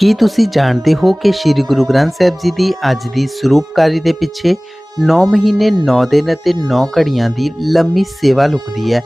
ਕੀ ਤੁਸੀਂ ਜਾਣਦੇ ਹੋ ਕਿ ਸ੍ਰੀ ਗੁਰੂ ਗ੍ਰੰਥ ਸਾਹਿਬ ਜੀ ਦੀ ਅੱਜ ਦੀ ਸਰੂਪਕਾਰੀ ਦੇ ਪਿੱਛੇ 9 ਮਹੀਨੇ 9 ਦਿਨ ਅਤੇ 9 ਘੜੀਆਂ ਦੀ ਲੰਮੀ ਸੇਵਾ ਲੁਕਦੀ ਹੈ?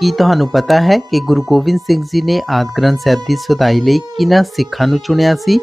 ਕੀ ਤੁਹਾਨੂੰ ਪਤਾ ਹੈ ਕਿ ਗੁਰੂ ਗੋਬਿੰਦ ਸਿੰਘ ਜੀ ਨੇ ਆਦਿ ਗ੍ਰੰਥ ਸਾਹਿਬ ਦੀ ਸੁਧਾਈ ਲਈ ਕਿਹਨਾਂ ਸਿੱਖਾਂ ਨੂੰ ਚੁਣਿਆ ਸੀ?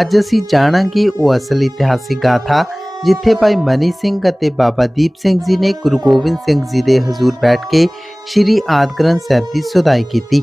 ਅੱਜ ਅਸੀਂ ਜਾਣਾਂਗੇ ਉਹ ਅਸਲ ਇਤਿਹਾਸਿਕ ਗਾਥਾ ਜਿੱਥੇ ਭਾਈ ਮਨੀ ਸਿੰਘ ਅਤੇ ਬਾਬਾ ਦੀਪ ਸਿੰਘ ਜੀ ਨੇ ਗੁਰੂ ਗੋਬਿੰਦ ਸਿੰਘ ਜੀ ਦੇ ਹਜ਼ੂਰ ਬੈਠ ਕੇ ਸ੍ਰੀ ਆਦਿ ਗ੍ਰੰਥ ਸਾਹਿਬ ਦੀ ਸੁਧਾਈ ਕੀਤੀ।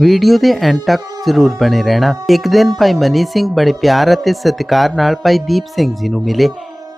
ਵੀਡੀਓ ਦੇ ਐਂਡ ਤੱਕ ਜ਼ਰੂਰ ਬਣੇ ਰਹਿਣਾ। ਇੱਕ ਦਿਨ ਭਾਈ ਮਨੀ ਸਿੰਘ ਬੜੇ ਪਿਆਰ ਅਤੇ ਸਤਿਕਾਰ ਨਾਲ ਭਾਈ ਦੀਪ ਸਿੰਘ ਜੀ ਨੂੰ ਮਿਲੇ।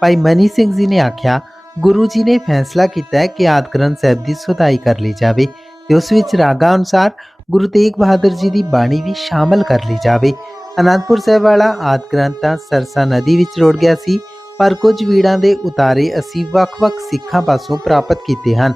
ਭਾਈ ਮਨੀ ਸਿੰਘ ਜੀ ਨੇ ਆਖਿਆ, ਗੁਰੂ ਜੀ ਨੇ ਫੈਸਲਾ ਕੀਤਾ ਹੈ ਕਿ ਆਦਿ ਗ੍ਰੰਥ ਸਾਹਿਬ ਦੀ ਸੁਧਾਈ ਕਰ ਲਈ ਜਾਵੇ ਤੇ ਉਸ ਵਿੱਚ ਰਾਗਾ ਅਨੁਸਾਰ ਗੁਰੂ ਤੇਗ ਬਹਾਦਰ ਜੀ ਦੀ ਬਾਣੀ ਵੀ ਸ਼ਾਮਲ ਕਰ ਲਈ ਜਾਵੇ। ਅਨੰਦਪੁਰ ਸਾਹਿਬ ਵਾਲਾ ਆਦਿ ਗ੍ਰੰਥ ਤਾਂ ਸਰਸਾ ਨਦੀ ਵਿੱਚ ਰੋੜ ਗਿਆ ਸੀ, ਪਰ ਕੁਝ ਵੀੜਾਂ ਦੇ ਉਤਾਰੇ ਅਸੀਂ ਵੱਖ-ਵੱਖ ਸਿੱਖਾਂ ਪਾਸੋਂ ਪ੍ਰਾਪਤ ਕੀਤੇ ਹਨ।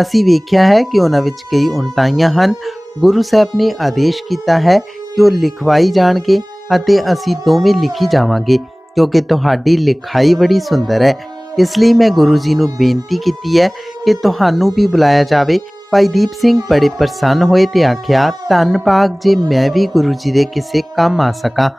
ਅਸੀਂ ਵੇਖਿਆ ਹੈ ਕਿ ਉਹਨਾਂ ਵਿੱਚ ਕਈ ਉਣਤਾਈਆਂ ਹਨ। ਗੁਰੂ ਸਾਹਿਬ ਨੇ ਆਦੇਸ਼ ਕੀਤਾ ਹੈ ਕਿ ਉਹ ਲਿਖਵਾਈ ਜਾਣਗੇ ਅਤੇ ਅਸੀਂ ਦੋਵੇਂ ਲਿਖੀ ਜਾਵਾਂਗੇ, ਕਿਉਂਕਿ ਤੁਹਾਡੀ ਲਿਖਾਈ ਬੜੀ ਸੁੰਦਰ ਹੈ। ਇਸ ਲਈ ਮੈਂ ਗੁਰੂ ਜੀ ਨੂੰ ਬੇਨਤੀ ਕੀਤੀ ਹੈ ਕਿ ਤੁਹਾਨੂੰ ਵੀ ਬੁਲਾਇਆ ਜਾਵੇ। ਭਾਈ ਦੀਪ ਸਿੰਘ ਬੜੇ ਪ੍ਰਸੰਨ ਹੋਏ ਤੇ ਆਖਿਆ, ਧੰਨ ਭਾਗ, ਜੇ ਮੈਂ ਵੀ ਗੁਰੂ ਜੀ ਦੇ ਕਿਸੇ ਕੰਮ ਆ ਸਕਾਂ।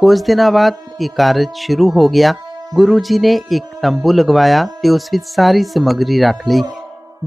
ਕੁਝ ਦਿਨਾਂ ਬਾਅਦ ਇਹ ਕਾਰਜ ਸ਼ੁਰੂ ਹੋ ਗਿਆ। ਗੁਰੂ ਜੀ ਨੇ ਇੱਕ ਤੰਬੂ ਲਗਵਾਇਆ ਤੇ ਉਸ ਵਿੱਚ ਸਾਰੀ ਸਮੱਗਰੀ ਰੱਖ ਲਈ।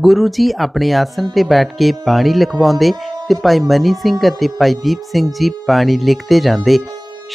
ਗੁਰੂ ਜੀ ਆਪਣੇ ਆਸਨ ਤੇ ਬੈਠ ਕੇ ਬਾਣੀ ਲਿਖਵਾਉਂਦੇ ਤੇ ਭਾਈ ਮਨੀ ਸਿੰਘ ਅਤੇ ਭਾਈ ਦੀਪ ਸਿੰਘ ਜੀ ਬਾਣੀ ਲਿਖਦੇ ਜਾਂਦੇ।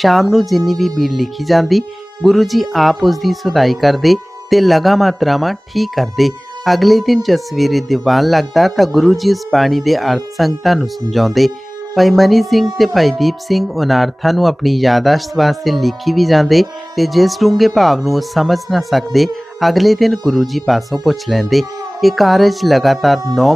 ਸ਼ਾਮ ਨੂੰ ਜਿੰਨੀ ਵੀ ਬੀੜ ਲਿਖੀ ਜਾਂਦੀ, ਗੁਰੂ ਜੀ ਆਪ ਉਸ ਦੀ ਸੁਧਾਈ ਕਰਦੇ ਤੇ ਲਗਾ ਮਾਤਰਾਵਾਂ ਠੀਕ ਕਰਦੇ। ਅਗਲੇ ਦਿਨ ਜਦ ਸਵੇਰੇ ਦੀਵਾਨ ਲੱਗਦਾ ਤਾਂ ਗੁਰੂ ਜੀ ਉਸ ਬਾਣੀ ਦੇ ਅਰਥ ਸੰਗਤਾਂ ਨੂੰ ਸਮਝਾਉਂਦੇ। ਭਾਈ ਮਨੀ ਸਿੰਘ ਤੇ ਭਾਈ ਦੀਪ ਸਿੰਘ ਉਹਨਾਂ ਅਰਥਾਂ ਨੂੰ ਆਪਣੀ ਯਾਦਾਸ਼ਤ ਵਾਸਤੇ ਲਿਖੀ ਵੀ ਜਾਂਦੇ ਤੇ ਜਿਸ ਡੂੰਘੇ ਭਾਵ ਨੂੰ ਉਹ ਸਮਝ ਨਾ ਸਕਦੇ, ਅਗਲੇ ਦਿਨ ਗੁਰੂ ਜੀ ਪਾਸੋਂ ਪੁੱਛ ਲੈਂਦੇ। ਇਹ ਕਾਰਜ ਲਗਾਤਾਰ 9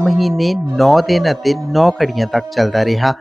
ਮਹੀਨੇ 9 ਦਿਨ ਅਤੇ 9 ਘੜੀਆਂ ਤੱਕ ਚੱਲਦਾ ਰਿਹਾ।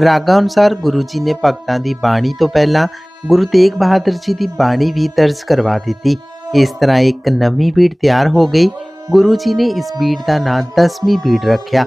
ਰਾਗਾਂ ਅਨੁਸਾਰ ਗੁਰੂ ਜੀ ਨੇ ਭਗਤਾਂ ਦੀ ਬਾਣੀ ਤੋਂ ਪਹਿਲਾਂ ਗੁਰੂ ਤੇਗ ਬਹਾਦਰ ਜੀ ਦੀ ਬਾਣੀ ਵੀ ਦਰਜ ਕਰਵਾ ਦਿੱਤੀ। ਇਸ ਤਰ੍ਹਾਂ ਇੱਕ ਨਵੀਂ ਬੀੜ ਤਿਆਰ ਹੋ ਗਈ। ਗੁਰੂ ਜੀ ਨੇ ਇਸ ਬੀੜ ਦਾ ਨਾਂ 10ਵੀਂ ਬੀੜ ਰੱਖਿਆ।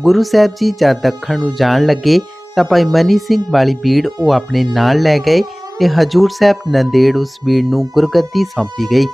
ਗੁਰੂ ਸਾਹਿਬ ਜੀ ਜਦ ਦੱਖਣ ਨੂੰ ਜਾਣ ਲੱਗੇ ਤਾਂ ਭਾਈ ਮਨੀ ਸਿੰਘ ਵਾਲੀ ਬੀੜ ਉਹ ਆਪਣੇ ਨਾਲ ਲੈ ਗਏ ਤੇ ਹਜੂਰ ਸਾਹਿਬ ਨੰਦੇੜ ਉਸ ਬੀੜ ਨੂੰ ਗੁਰਗੱਦੀ ਸੌਂਪੀ ਗਈ।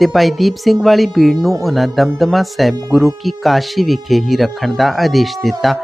ਤੇ ਭਾਈ ਦੀਪ ਸਿੰਘ ਵਾਲੀ ਬੀੜ ਨੂੰ ਉਹਨਾਂ ਦਮਦਮਾ ਸਾਹਿਬ ਗੁਰੂ ਕੀ ਕਾਸ਼ੀ ਵਿਖੇ ਹੀ ਰੱਖਣ ਦਾ ਆਦੇਸ਼ ਦਿੱਤਾ।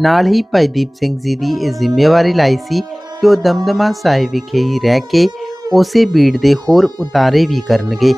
ਨਾਲ ਹੀ ਭਾਈ ਦੀਪ ਸਿੰਘ ਜੀ ਦੀ ਇਹ ਜ਼ਿੰਮੇਵਾਰੀ ਲਾਈ ਸੀ ਕਿ ਉਹ ਦਮਦਮਾ ਸਾਹਿਬ ਵਿਖੇ ਹੀ ਰਹਿ ਕੇ ਉਸੇ ਬੀੜ ਦੇ ਹੋਰ ਉਤਾਰੇ ਵੀ ਕਰਨਗੇ।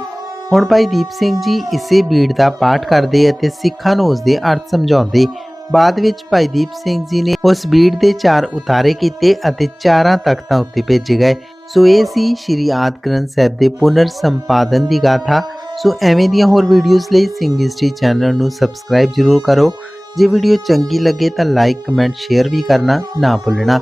ਹੁਣ ਭਾਈ ਦੀਪ ਸਿੰਘ ਜੀ ਇਸੇ ਬੀੜ ਦਾ ਪਾਠ ਕਰਦੇ ਅਤੇ ਸਿੱਖਾਂ ਨੂੰ ਉਸ ਦੇ ਅਰਥ ਸਮਝਾਉਂਦੇ। ਬਾਅਦ ਵਿੱਚ ਭਾਈ ਦੀਪ ਸਿੰਘ ਜੀ ਨੇ ਉਸ ਬੀੜ ਦੇ ਚਾਰ ਉਤਾਰੇ ਕੀਤੇ ਅਤੇ ਚਾਰਾਂ ਤਖਤਾਂ ਉੱਤੇ ਭੇਜੇ ਗਏ। ਸੋ ਇਹ ਸੀ ਸ਼੍ਰੀ ਆਦਿ ਗ੍ਰੰਥ ਸਾਹਿਬ ਦੇ ਪੁਨਰ ਸੰਪਾਦਨ ਦੀ ਗਾਥਾ। ਸੋ ਐਵੇਂ ਦੀਆਂ ਹੋਰ ਵੀਡੀਓਜ਼ ਲਈ ਸਿੰਘ ਹਿਸਟਰੀ ਚੈਨਲ ਨੂੰ ਸਬਸਕ੍ਰਾਈਬ ਜ਼ਰੂਰ ਕਰੋ। ਜੇ ਵੀਡੀਓ ਚੰਗੀ ਲੱਗੇ ਤਾਂ ਲਾਈਕ ਕਮੈਂਟ ਸ਼ੇਅਰ ਵੀ ਕਰਨਾ ਨਾ ਭੁੱਲਣਾ।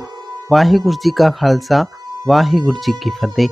ਵਾਹਿਗੁਰੂ ਜੀ ਕਾ ਖਾਲਸਾ, ਵਾਹਿਗੁਰੂ ਜੀ ਕੀ ਫਤਿਹ।